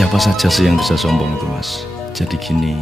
Siapa saja sih yang bisa sombong itu mas? Jadi gini,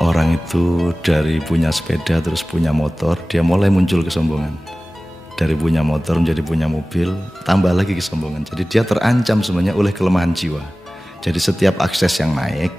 orang itu dari punya sepeda terus punya motor, dia mulai muncul kesombongan. Dari punya motor menjadi punya mobil, tambah lagi kesombongan. Jadi dia terancam sebenarnya oleh kelemahan jiwa. Jadi setiap akses yang naik,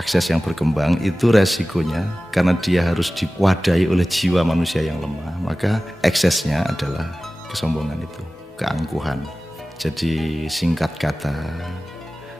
akses yang berkembang itu resikonya karena dia harus diwadai oleh jiwa manusia yang lemah, maka eksesnya adalah kesombongan itu, keangkuhan. Jadi singkat kata,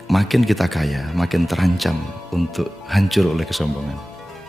makin kita kaya, makin terancam untuk hancur oleh kesombongan.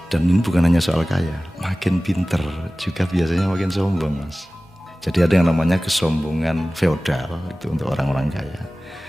Dan ini bukan hanya soal kaya, makin pinter juga biasanya makin sombong mas. Jadi ada yang namanya kesombongan feodal itu untuk orang-orang kaya.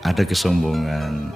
Ada kesombongan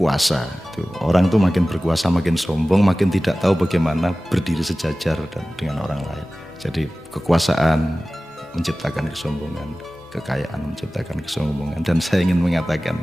kuasa itu orang tuh makin berkuasa makin sombong makin tidak tahu bagaimana berdiri sejajar dan dengan orang lain jadi kekuasaan menciptakan kesombongan kekayaan menciptakan kesombongan dan saya ingin mengatakan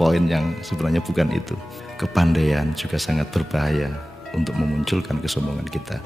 poin yang sebenarnya bukan itu kepandaian juga sangat berbahaya untuk memunculkan kesombongan kita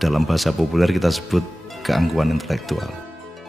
dalam bahasa populer kita sebut keangkuhan intelektual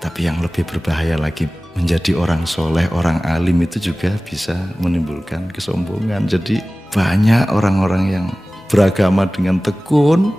tapi yang lebih berbahaya lagi menjadi orang soleh, orang alim itu juga bisa menimbulkan kesombongan. Jadi banyak orang-orang yang beragama dengan tekun,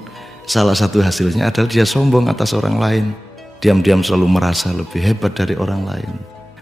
salah satu hasilnya adalah dia sombong atas orang lain. Diam-diam selalu merasa lebih hebat dari orang lain,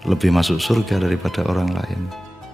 lebih masuk surga daripada orang lain,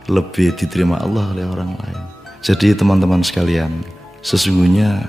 lebih diterima Allah oleh orang lain. Jadi teman-teman sekalian, sesungguhnya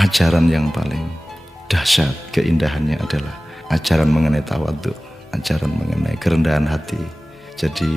ajaran yang paling dahsyat keindahannya adalah ajaran mengenai tawadhu, ajaran mengenai kerendahan hati. Jadi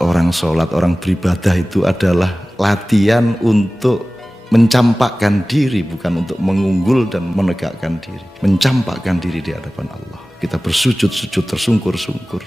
orang sholat, orang beribadah itu adalah latihan untuk mencampakkan diri bukan untuk mengunggul dan menegakkan diri mencampakkan diri di hadapan Allah kita bersujud-sujud tersungkur-sungkur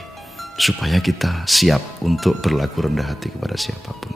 supaya kita siap untuk berlaku rendah hati kepada siapa pun.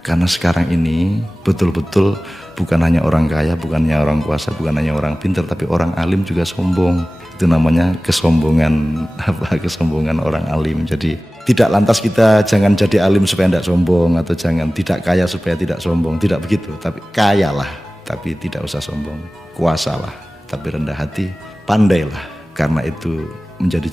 Karena sekarang ini betul-betul bukan hanya orang kaya bukan hanya orang kuasa bukan hanya orang pintar tapi orang alim juga sombong. Itu namanya kesombongan apa kesombongan orang alim. Jadi tidak lantas kita jangan jadi alim supaya tidak sombong atau jangan tidak kaya supaya tidak sombong. Tidak begitu tapi kayalah tapi tidak usah sombong. Kuasalah tapi rendah hati pandailah. Karena itu menjadi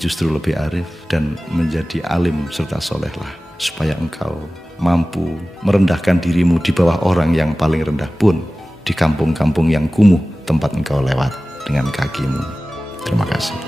justru lebih arif dan menjadi alim serta solehlah supaya engkau mampu merendahkan dirimu di bawah orang yang paling rendah pun di kampung-kampung yang kumuh tempat engkau lewat dengan kakimu. Terima kasih.